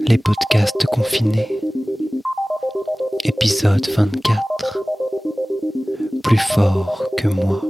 Les podcasts confinés. Épisode 24. Plus fort que moi.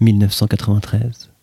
« 1993.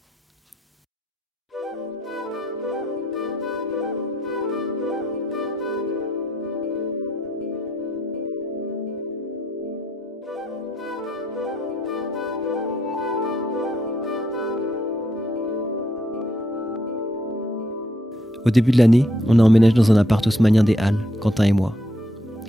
Au début de l'année, on a emménagé dans un appart haussmanien des Halles, Quentin et moi.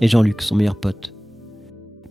Et Jean-Luc, son meilleur pote.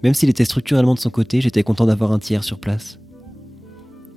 Même s'il était structurellement de son côté, j'étais content d'avoir un tiers sur place.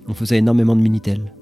On faisait énormément de Minitel.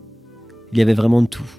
Il y avait vraiment de tout.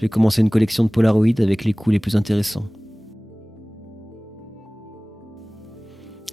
J'ai commencé une collection de Polaroid avec les coups les plus intéressants.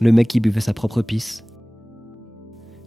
Le mec qui buvait sa propre pisse.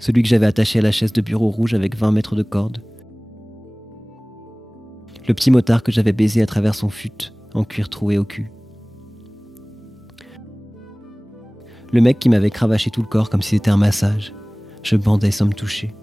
Celui que j'avais attaché à la chaise de bureau rouge avec 20 mètres de corde le petit motard que j'avais baisé à travers son fut, en cuir troué au cul. Le mec qui m'avait cravaché tout le corps comme si c'était un massage. Je bandais sans me toucher.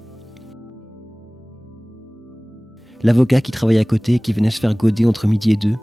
L'avocat qui travaillait à côté et qui venait se faire goder entre midi et deux.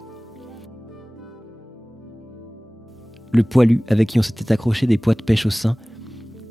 Le poilu avec qui on s'était accroché des poids de pêche au sein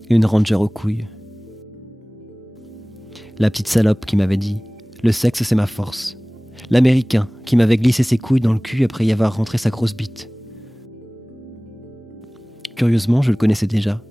et une ranger aux couilles. La petite salope qui m'avait dit Le sexe, c'est ma force l'Américain qui m'avait glissé ses couilles dans le cul après y avoir rentré sa grosse bite. Curieusement, je le connaissais déjà.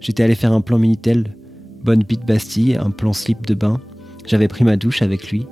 J'étais allé faire un plan Minitel, bonne bite Bastille, un plan slip de bain. J'avais pris ma douche avec lui,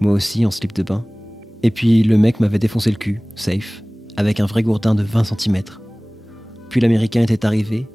moi aussi en slip de bain. Et puis le mec m'avait défoncé le cul, safe, avec un vrai gourdin de 20 cm. Puis l'américain était arrivé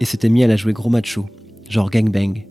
et s'était mis à la jouer gros macho, genre gangbang.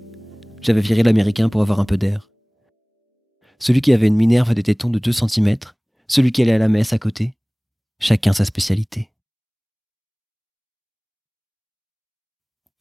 J'avais viré l'américain pour avoir un peu d'air celui qui avait une minerve des tétons de 2 cm, celui qui allait à la messe à côté. Chacun sa spécialité.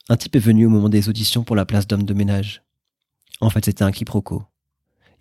Un type est venu au moment des auditions pour la place d'homme de ménage. En fait, c'était un quiproquo.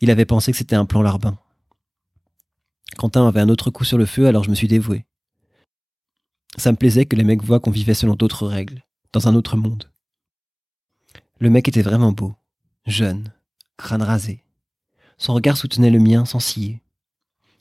Il avait pensé que c'était un plan larbin. Quentin avait un autre coup sur le feu, alors je me suis dévoué. Ça me plaisait que les mecs voient qu'on vivait selon d'autres règles, dans un autre monde. Le mec était vraiment beau, jeune, crâne rasé, son regard soutenait le mien sans scier.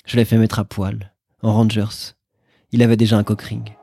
Je l'ai fait mettre à poil, en Rangers. Il avait déjà un cockring.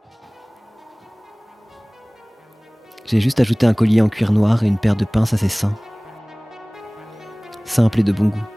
J'ai juste ajouté un collier en cuir noir et une paire de pinces à ses seins. Simple et de bon goût.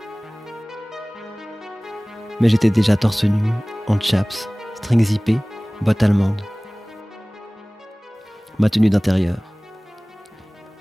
Mais j'étais déjà torse nu, en chaps, string zippé, bottes allemandes. Ma tenue d'intérieur.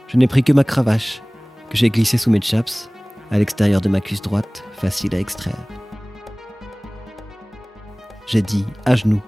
Je n'ai pris que ma cravache, que j'ai glissée sous mes chaps, à l'extérieur de ma cuisse droite, facile à extraire. J'ai dit à genoux.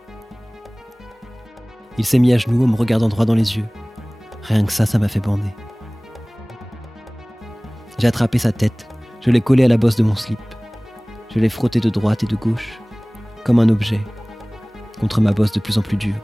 Il s'est mis à genoux en me regardant droit dans les yeux. Rien que ça, ça m'a fait bander. J'ai attrapé sa tête, je l'ai collé à la bosse de mon slip. Je l'ai frotté de droite et de gauche, comme un objet, contre ma bosse de plus en plus dure.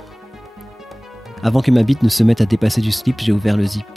Avant que ma bite ne se mette à dépasser du slip, j'ai ouvert le zip.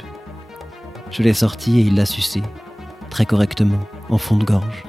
Je l'ai sorti et il l'a sucé, très correctement, en fond de gorge.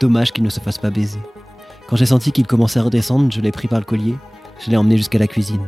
Dommage qu'il ne se fasse pas baiser. Quand j'ai senti qu'il commençait à redescendre, je l'ai pris par le collier, je l'ai emmené jusqu'à la cuisine.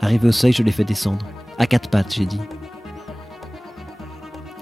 Arrivé au seuil, je l'ai fait descendre. À quatre pattes, j'ai dit.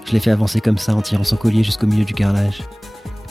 Je l'ai fait avancer comme ça en tirant son collier jusqu'au milieu du carrelage.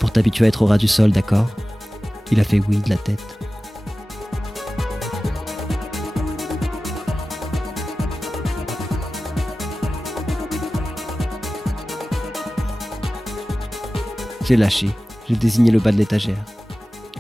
Pour t'habituer à être au ras du sol, d'accord? Il a fait oui de la tête. J'ai lâché, j'ai désigné le bas de l'étagère.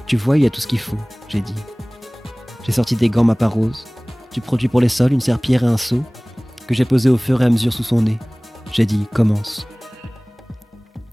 Tu vois, il y a tout ce qu'il faut, j'ai dit. J'ai sorti des gants mappa rose, du produit pour les sols, une serpillère et un seau, que j'ai posé au fur et à mesure sous son nez. J'ai dit, commence.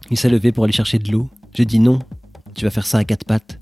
Il s'est levé pour aller chercher de l'eau. J'ai dit non, tu vas faire ça à quatre pattes.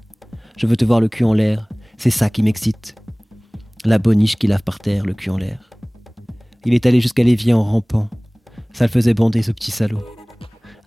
Je veux te voir le cul en l'air, c'est ça qui m'excite. La boniche qui lave par terre, le cul en l'air. Il est allé jusqu'à l'évier en rampant. Ça le faisait bander, ce petit salaud.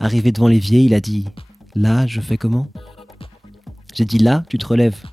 Arrivé devant l'évier, il a dit Là, je fais comment? J'ai dit là, tu te relèves.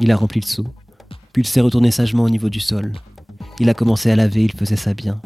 Il a rempli le seau, puis il s'est retourné sagement au niveau du sol. Il a commencé à laver, il faisait ça bien,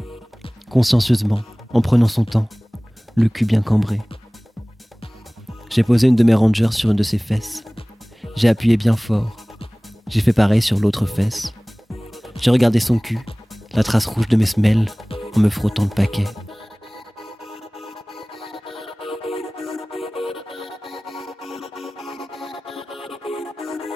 consciencieusement, en prenant son temps, le cul bien cambré. J'ai posé une de mes rangers sur une de ses fesses. J'ai appuyé bien fort. J'ai fait pareil sur l'autre fesse. J'ai regardé son cul, la trace rouge de mes semelles, en me frottant le paquet.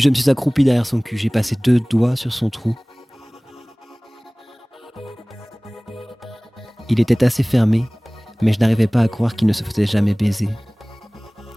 Je me suis accroupi derrière son cul, j'ai passé deux doigts sur son trou. Il était assez fermé, mais je n'arrivais pas à croire qu'il ne se faisait jamais baiser.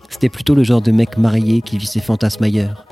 C'était plutôt le genre de mec marié qui vit ses fantasmes ailleurs.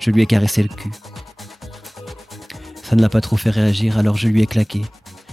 Je lui ai caressé le cul. Ça ne l'a pas trop fait réagir, alors je lui ai claqué.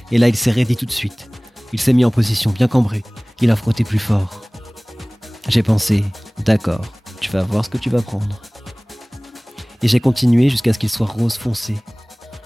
Et là, il s'est raidi tout de suite. Il s'est mis en position bien cambrée. Il a frotté plus fort. J'ai pensé, d'accord, tu vas voir ce que tu vas prendre. Et j'ai continué jusqu'à ce qu'il soit rose foncé,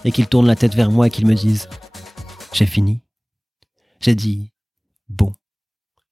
et qu'il tourne la tête vers moi et qu'il me dise, j'ai fini. J'ai dit, bon,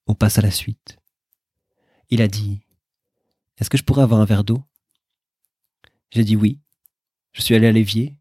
on passe à la suite. Il a dit, est-ce que je pourrais avoir un verre d'eau? J'ai dit oui. Je suis allé à l'évier,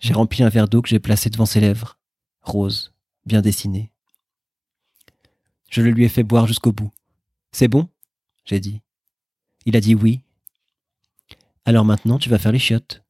j'ai rempli un verre d'eau que j'ai placé devant ses lèvres, rose, bien dessiné. Je le lui ai fait boire jusqu'au bout. C'est bon? J'ai dit. Il a dit oui. Alors maintenant, tu vas faire les chiottes,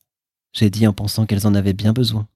j'ai dit en pensant qu'elles en avaient bien besoin.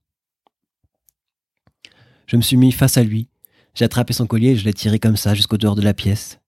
Je me suis mis face à lui, j'ai attrapé son collier et je l'ai tiré comme ça jusqu'au dehors de la pièce.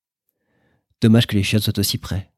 Dommage que les chiottes soient aussi près,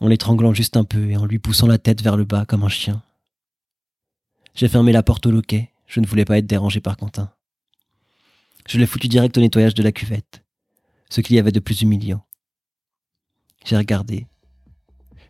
en l'étranglant juste un peu et en lui poussant la tête vers le bas comme un chien. J'ai fermé la porte au loquet, je ne voulais pas être dérangé par Quentin. Je l'ai foutu direct au nettoyage de la cuvette, ce qu'il y avait de plus humiliant. J'ai regardé.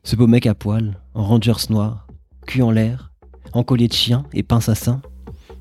Ce beau mec à poil, en rangers noir, cul en l'air, en collier de chien et pince à sein,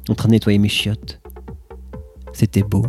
en train de nettoyer mes chiottes. C'était beau.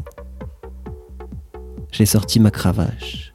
J'ai sorti ma cravache.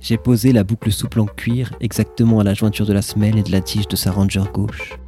J'ai posé la boucle souple en cuir exactement à la jointure de la semelle et de la tige de sa ranger gauche.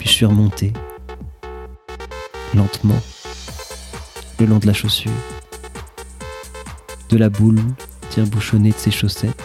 Puis je suis remonté, lentement le long de la chaussure, de la boule tient bouchonnée de ses chaussettes,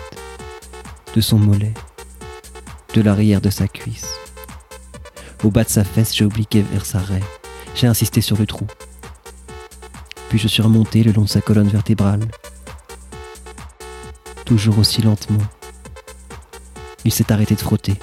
de son mollet, de l'arrière de sa cuisse. Au bas de sa fesse, j'ai obliqué vers sa raie. J'ai insisté sur le trou. Puis je suis remonté le long de sa colonne vertébrale. Toujours aussi lentement. Il s'est arrêté de frotter.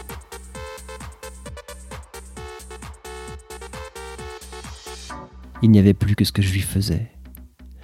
Il n'y avait plus que ce que je lui faisais.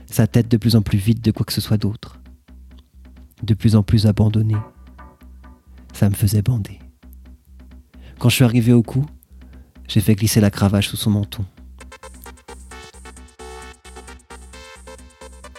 Sa tête de plus en plus vide de quoi que ce soit d'autre. De plus en plus abandonnée. Ça me faisait bander. Quand je suis arrivé au cou, j'ai fait glisser la cravache sous son menton.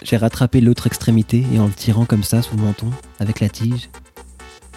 J'ai rattrapé l'autre extrémité et en le tirant comme ça sous le menton, avec la tige,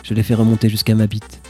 je l'ai fait remonter jusqu'à ma bite,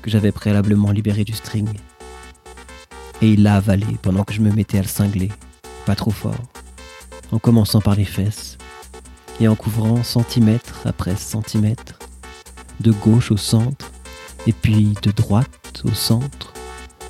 que j'avais préalablement libérée du string et il l'a avalé pendant que je me mettais à le cingler, pas trop fort, en commençant par les fesses, et en couvrant centimètre après centimètre, de gauche au centre, et puis de droite au centre,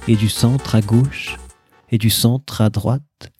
et du centre à gauche, et du centre à droite,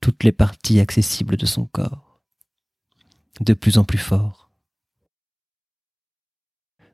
toutes les parties accessibles de son corps, de plus en plus fort.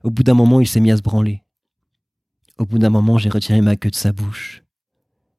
Au bout d'un moment, il s'est mis à se branler. Au bout d'un moment, j'ai retiré ma queue de sa bouche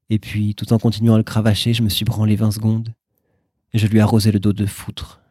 et puis, tout en continuant à le cravacher, je me suis branlé 20 secondes et je lui ai arrosé le dos de foutre.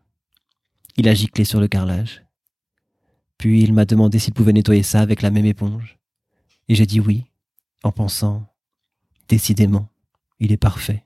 Il a giclé sur le carrelage. Puis il m'a demandé s'il pouvait nettoyer ça avec la même éponge. Et j'ai dit oui, en pensant, décidément, il est parfait.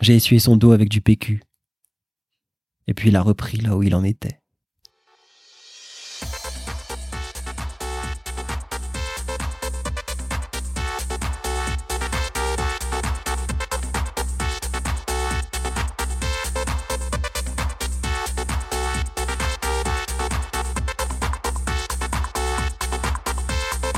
J'ai essuyé son dos avec du PQ. Et puis il a repris là où il en était.